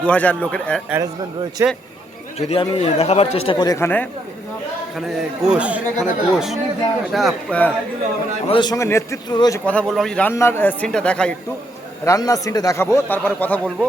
দু হাজার লোকের অ্যারেঞ্জমেন্ট রয়েছে। যদি আমি দেখাবার চেষ্টা করি এখানে এখানে ঘোষ এখানে ঘোষ। এটা আমাদের সঙ্গে নেতৃত্ব রয়েছে কথা বলব। আমি রান্নার সিনটা দেখাই একটু। রান্নার সিনটা দেখাবো তারপরে কথা বলব।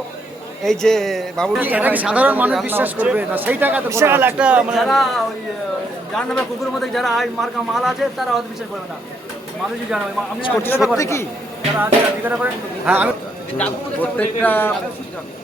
এই যে বাবু এটা কি সাধারণ মানুষ বিশ্বাস করবে? না সেই টাকা তো বিশাল একটা মানে যারা কুকুরের মধ্যে যারা মার্কা মাল আছে তারা হয়তো বিশ্বাস করবে না। সত্যি কি? হ্যাঁ আমি প্রত্যেকটা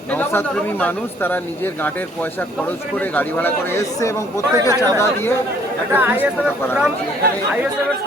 নৌসাদপ্রেমী মানুষ তারা নিজের গাঁটের পয়সা খরচ করে গাড়ি ভাড়া করে এসছে এবং প্রত্যেকে চাঁদা দিয়ে একটা মতো করা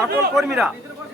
সকল কর্মীরা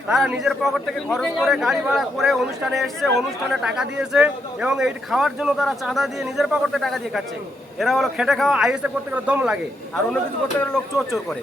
তারা নিজের পকেট থেকে খরচ করে গাড়ি ভাড়া করে অনুষ্ঠানে এসছে অনুষ্ঠানে টাকা দিয়েছে এবং এই খাওয়ার জন্য তারা চাঁদা দিয়ে নিজের পকেট থেকে টাকা দিয়ে খাচ্ছে। এরা হলো খেটে খাওয়া আইএসএফ করতে গেলে দম লাগে আর অন্য কিছু করতে গেলে লোক চোর চোর করে।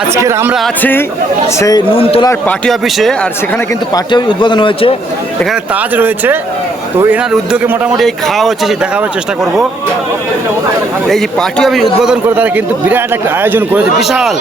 আজকের আমরা আছি সেই নুনতলার পার্টি অফিসে, আর সেখানে কিন্তু পার্টি অফিস উদ্বোধন হয়েছে। এখানে তাজ রয়েছে। তো এনার উদ্যোগে মোটামুটি এই খাওয়া হচ্ছে, সেই দেখাবার চেষ্টা করব। এই যে পার্টি অফিস উদ্বোধন করে তারা কিন্তু বিরাট একটা আয়োজন করেছে, বিশাল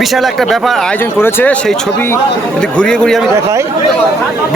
বিশাল একটা ব্যাপার আয়োজন করেছে। সেই ছবি যদি ঘুরিয়ে ঘুরিয়ে আমি দেখাই,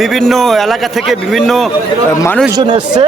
বিভিন্ন এলাকা থেকে বিভিন্ন মানুষজন এসছে।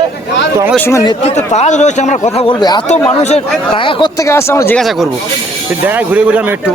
তো আমাদের সঙ্গে নেতৃত্ব তাজ রয়েছে, আমরা কথা বলব। এত মানুষের টাকা কোথেকে আসছে, আমরা জিজ্ঞাসা করব। জায়গায় ঘুরে ঘুরে আমি একটু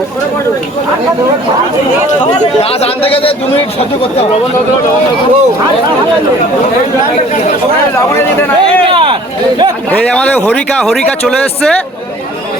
এই আমাদের হরিকা হরিকা চলে এসছে।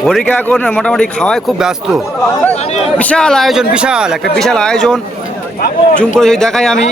হরিকা এখন মোটামুটি খাওয়ায় খুব ব্যস্ত। বিশাল আয়োজন, বিশাল, একটা বিশাল আয়োজন। জুম করে যদি দেখাই আমি।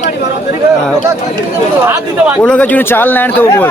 ও জন্য চাল নেন তো বল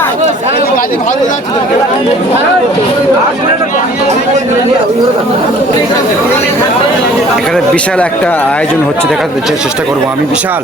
এখানে বিশাল একটা আয়োজন হচ্ছে, দেখার চেষ্টা করব আমি। বিশাল।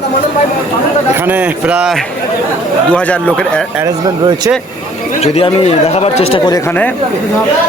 এখানে প্রায় দু হাজার লোকের অ্যারেঞ্জমেন্ট রয়েছে। যদি আমি দেখাবার চেষ্টা করি এখানে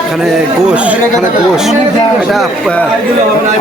এখানে ঘোষ এখানে ঘোষ এটা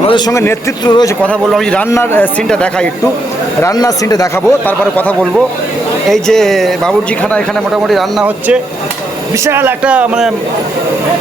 আমাদের সঙ্গে নেতৃত্ব রয়েছে, কথা বলব। আমি রান্নার সিনটা দেখাই একটু। রান্নার সিনটা দেখাবো, তারপরে কথা বলব। এই যে বাবুর্জি খানা এখানে মোটামুটি রান্না হচ্ছে। বিশাল একটা মানে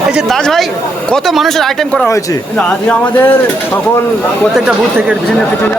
এই যে দাস ভাই কত মানুষের আইটেম করা হয়েছে? না আজকে আমাদের সকল প্রত্যেকটা বুথ থেকে পিছনে পিছনে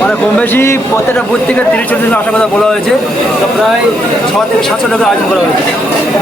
মানে কম বেশি প্রত্যেকটা বুথ থেকে তিরিশ চল্লিশ আসার কথা বলা হয়েছে। তো প্রায় ছ থেকে সাতশো টাকা আয়োজন করা হয়েছে।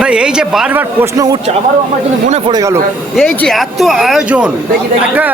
না এই যে বারবার প্রশ্ন উঠছে আবারও আমার কিন্তু মনে পড়ে গেল এই যে এত আয়োজন একটা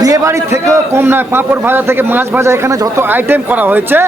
বিয়ে বাড়ির থেকেও কম নয় পাঁপড় ভাজা থেকে মাছ ভাজা এখানে যত আইটেম করা হয়েছে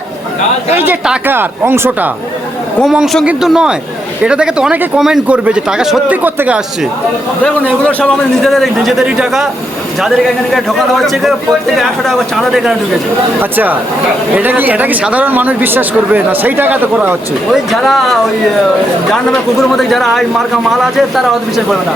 এই যে টাকার অংশটা কম অংশ কিন্তু নয় এটা দেখে তো অনেকে কমেন্ট করবে যে টাকা সত্যি কোথেকে আসছে? দেখুন এগুলো সব আমাদের নিজেদের নিজেদেরই টাকা। যাদের এখানে ঢোকানো হচ্ছে প্রত্যেকে একশো টাকা চাঁদা এখানে ঢুকেছে। আচ্ছা এটা কি এটা কি সাধারণ মানুষ বিশ্বাস করবে না সেই টাকা তো করা হচ্ছে? ওই যারা ওই যার নামে কুকুরের মধ্যে যারা আই মার্কা মাল আছে তারা হয়তো বিশ্বাস করবে না।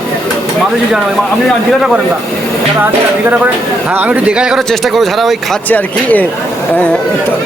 মানুষই জানে ওই আপনি জিজ্ঞাসা করেন না। যারা আছে জিজ্ঞাসা করেন। হ্যাঁ আমি একটু জিজ্ঞাসা করার চেষ্টা করব যারা ওই খাচ্ছে আর কি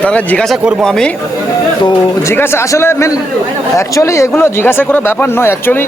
তারা জিজ্ঞাসা করব আমি। তো জিজ্ঞাসা আসলে মেন অ্যাকচুয়ালি এগুলো জিজ্ঞাসা করার ব্যাপার নয়। অ্যাকচুয়ালি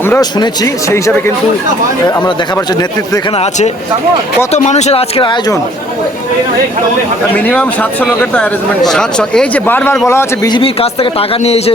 আমরাও শুনেছি সেই হিসাবে কিন্তু আমরা দেখা পাচ্ছি নেতৃত্ব এখানে আছে। কত মানুষের আজকের আয়োজন? মিনিমাম সাতশো লোকের তো অ্যারেঞ্জমেন্ট সাতশো। এই যে বারবার বলা হচ্ছে বিজেপির কাছ থেকে টাকা নিয়ে এসে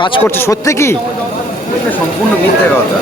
কাজ করছে সত্যি কি? এটা সম্পূর্ণ মিথ্যে কথা।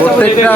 প্রত্যেকটা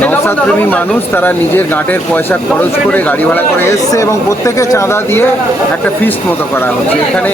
নৌসাদপ্রেমী মানুষ তারা নিজের গাঁটের পয়সা খরচ করে গাড়ি ভাড়া করে এসছে এবং প্রত্যেকে চাঁদা দিয়ে একটা ফিস্ট মতো করা হচ্ছে। এখানে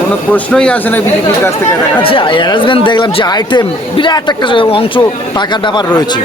কোনো প্রশ্নই আসে না বিজেপির কাছ থেকে টাকা। অ্যারেঞ্জমেন্ট দেখলাম যে আইটেম বিরাট একটা অংশ টাকার ব্যাপার রয়েছে।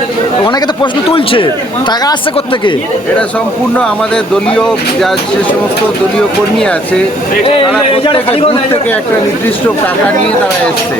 অনেকে তো প্রশ্ন তুলছে টাকা আসছে কোথেকে এটা সম্পূর্ণ আমাদের দলীয় যা যে সমস্ত দলীয় কর্মী আছে তারা প্রত্যেকের থেকে একটা নির্দিষ্ট টাকা নিয়ে তারা এসছে।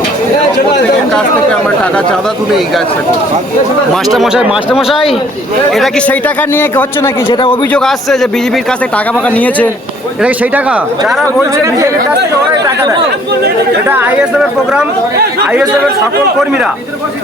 প্রত্যেকের কাছ থেকে আমরা টাকা চাঁদা তুলে এই কাজটা করছি। মাস্টারমশাই মাস্টারমশাই এটা কি সেই টাকা নিয়ে কি হচ্ছে নাকি? যেটা অভিযোগ আসছে যে বিজেপির কাছ থেকে টাকা ফাকা নিয়েছে এটা কি সেই টাকা? যারা বলছে বিজেপির কাছ থেকে ওরাই টাকা এটা আইএসএফ এর প্রোগ্রাম আইএসএফ এর সকল কর্মীরা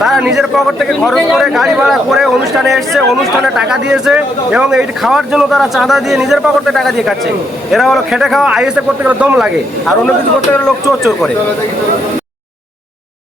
তারা নিজের পকেট থেকে খরচ করে গাড়ি ভাড়া করে অনুষ্ঠানে এসছে অনুষ্ঠানে টাকা দিয়েছে এবং এই খাওয়ার জন্য তারা চাঁদা দিয়ে নিজের পকেট থেকে টাকা দিয়ে খাচ্ছে। এরা হলো খেটে খাওয়া আইএসএফ করতে গেলে দম লাগে আর অন্য কিছু করতে গেলে লোক চোর চোর করে।